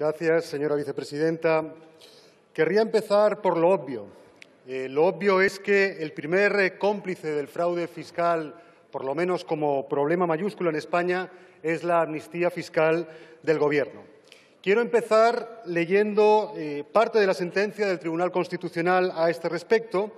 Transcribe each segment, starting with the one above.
Gracias, señora vicepresidenta. Querría empezar por lo obvio. Eh, lo obvio es que el primer eh, cómplice del fraude fiscal, por lo menos como problema mayúsculo en España, es la amnistía fiscal del Gobierno. Quiero empezar leyendo eh, parte de la sentencia del Tribunal Constitucional a este respecto.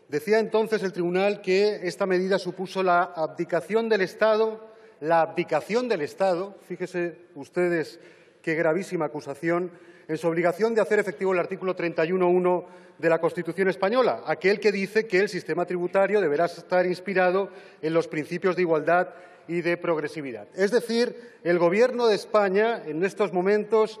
Decía entonces el Tribunal que esta medida supuso la abdicación del Estado, la abdicación del Estado, fíjese ustedes qué gravísima acusación, en su obligación de hacer efectivo el artículo 31.1 de la Constitución española, aquel que dice que el sistema tributario deberá estar inspirado en los principios de igualdad y de progresividad. Es decir, el Gobierno de España en estos momentos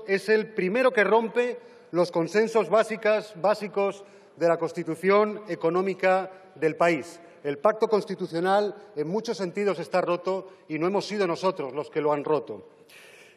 es el primero que rompe los consensos básicos de la Constitución económica del país. El pacto constitucional en muchos sentidos está roto y no hemos sido nosotros los que lo han roto.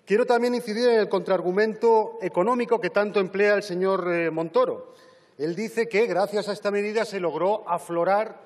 Quiero también incidir en el contraargumento económico que tanto emplea el señor eh, Montoro. Él dice que gracias a esta medida se logró aflorar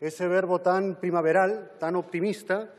ese verbo tan primaveral, tan optimista,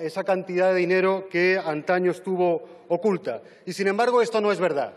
esa cantidad de dinero que antaño estuvo oculta. Y, sin embargo, esto no es verdad.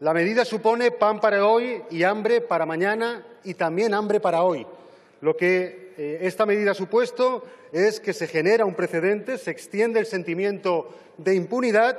La medida supone pan para hoy y hambre para mañana y también hambre para hoy. Lo que eh, esta medida ha supuesto es que se genera un precedente, se extiende el sentimiento de impunidad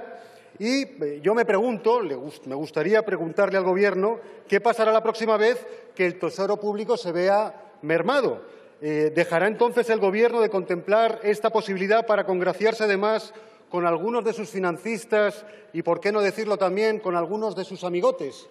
y eh, yo me pregunto, me gustaría preguntarle al Gobierno, ¿qué pasará la próxima vez que el tesoro público se vea mermado? Eh, ¿Dejará entonces el Gobierno de contemplar esta posibilidad para congraciarse además con algunos de sus financistas y, por qué no decirlo también, con algunos de sus amigotes?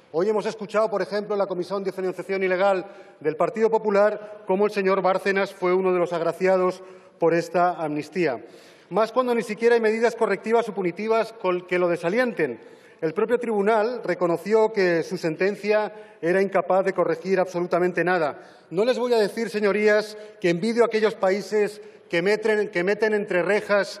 Hoy hemos escuchado, por ejemplo, en la Comisión de Financiación Ilegal del Partido Popular cómo el señor Bárcenas fue uno de los agraciados por esta amnistía más cuando ni siquiera hay medidas correctivas o punitivas que lo desalienten. El propio tribunal reconoció que su sentencia era incapaz de corregir absolutamente nada. No les voy a decir, señorías, que envidio a aquellos países que meten, que meten entre rejas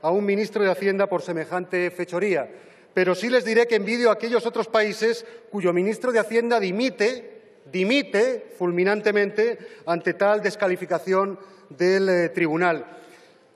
a un ministro de Hacienda por semejante fechoría, pero sí les diré que envidio a aquellos otros países cuyo ministro de Hacienda dimite, dimite fulminantemente ante tal descalificación del eh, tribunal.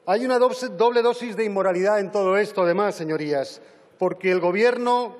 Hay una doble dosis de inmoralidad en todo esto, además, señorías, porque el Gobierno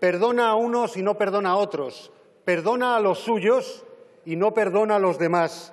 perdona a unos y no perdona a otros, perdona a los suyos y no perdona a los demás.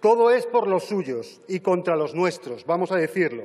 Todo es por los suyos y contra los nuestros, vamos a decirlo.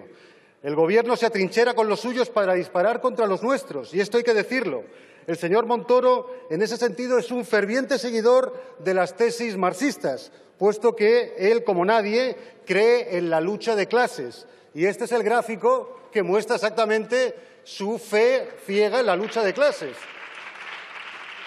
El Gobierno se atrinchera con los suyos para disparar contra los nuestros, y esto hay que decirlo. El señor Montoro, en ese sentido, es un ferviente seguidor de las tesis marxistas, puesto que él, como nadie, cree en la lucha de clases. Y este es el gráfico que muestra exactamente su fe ciega en la lucha de clases.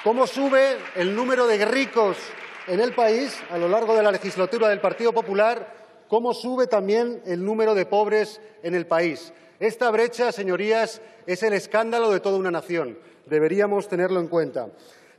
¿Cómo sube el número de ricos en el país a lo largo de la legislatura del Partido Popular? ¿Cómo sube también el número de pobres en el país? Esta brecha, señorías, es el escándalo de toda una nación. Deberíamos tenerlo en cuenta.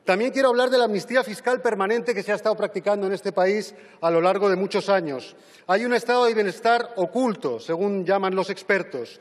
También quiero hablar de la amnistía fiscal permanente que se ha estado practicando en este país a lo largo de muchos años. Hay un estado de bienestar oculto, según llaman los expertos.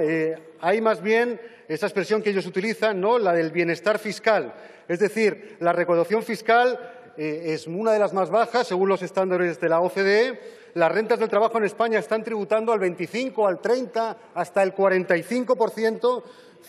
Eh, hay más bien esa expresión que ellos utilizan, ¿no? la del bienestar fiscal. Es decir, la recaudación fiscal eh, es una de las más bajas, según los estándares de la OCDE. Las rentas del trabajo en España están tributando al 25, al 30, hasta el 45%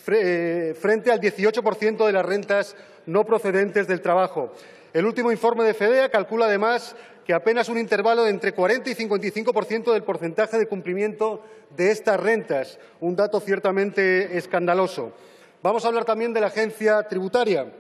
eh, frente al 18% de las rentas no procedentes del trabajo. El último informe de FEDEA calcula además que apenas un intervalo de entre 40 y 55% del porcentaje de cumplimiento de estas rentas, un dato ciertamente escandaloso. Vamos a hablar también de la agencia tributaria.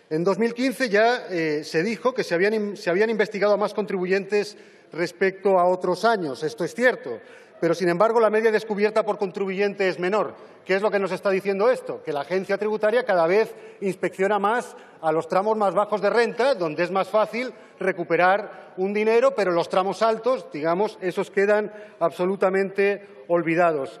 En 2015 ya eh, se dijo que se habían, se habían investigado a más contribuyentes respecto a otros años. Esto es cierto pero sin embargo la media descubierta por contribuyente es menor. ¿Qué es lo que nos está diciendo esto? Que la agencia tributaria cada vez inspecciona más a los tramos más bajos de renta, donde es más fácil recuperar un dinero, pero los tramos altos, digamos, esos quedan absolutamente olvidados.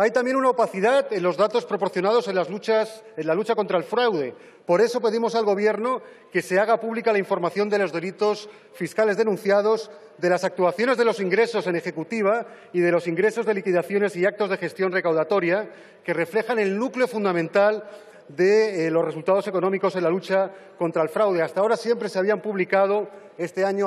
Hay también una opacidad en los datos proporcionados en, la lucha contra el fraude. Por eso pedimos al Gobierno que se haga pública la información de los delitos fiscales denunciados, de las actuaciones de los ingresos en ejecutiva y de los ingresos de liquidaciones y actos de gestión recaudatoria, que reflejan el núcleo fundamental de eh, los resultados económicos en la lucha contra el fraude. Hasta ahora siempre se habían publicado, este año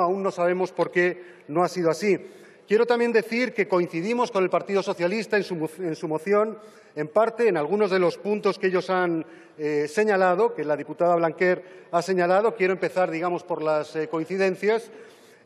aún no sabemos por qué no ha sido así. Quiero también decir que coincidimos con el Partido Socialista en su, moción, en parte, en algunos de los puntos que ellos han eh, señalado, que la diputada Blanquer ha señalado. Quiero empezar, digamos, por las eh, coincidencias.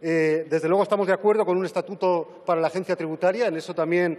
Eh, desde luego estamos de acuerdo con un estatuto para la agencia tributaria. En eso también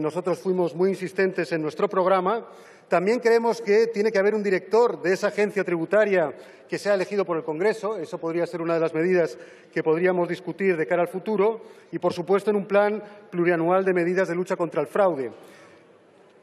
nosotros fuimos muy insistentes en nuestro programa. También creemos que tiene que haber un director de esa agencia tributaria que sea elegido por el Congreso. Eso podría ser una de las medidas que podríamos discutir de cara al futuro. Y, por supuesto, en un plan plurianual de medidas de lucha contra el fraude.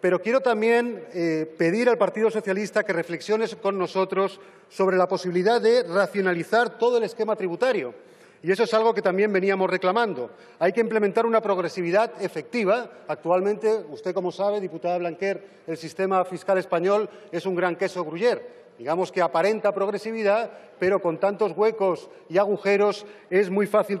Pero quiero también eh, pedir al Partido Socialista que reflexione con nosotros sobre la posibilidad de racionalizar todo el esquema tributario. Y eso es algo que también veníamos reclamando. Hay que implementar una progresividad efectiva. Actualmente, usted como sabe, diputada Blanquer, el sistema fiscal español es un gran queso gruyer digamos que aparenta progresividad, pero con tantos huecos y agujeros es muy fácil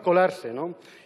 colarse.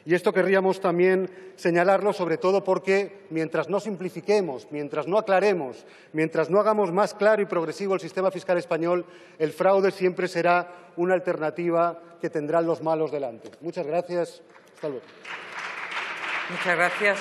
Y esto querríamos también señalarlo, sobre todo porque mientras no simplifiquemos, mientras no aclaremos, mientras no hagamos más claro y progresivo el sistema fiscal español, el fraude siempre será una alternativa que tendrán los malos delante. Muchas gracias. Hasta luego. Muchas gracias.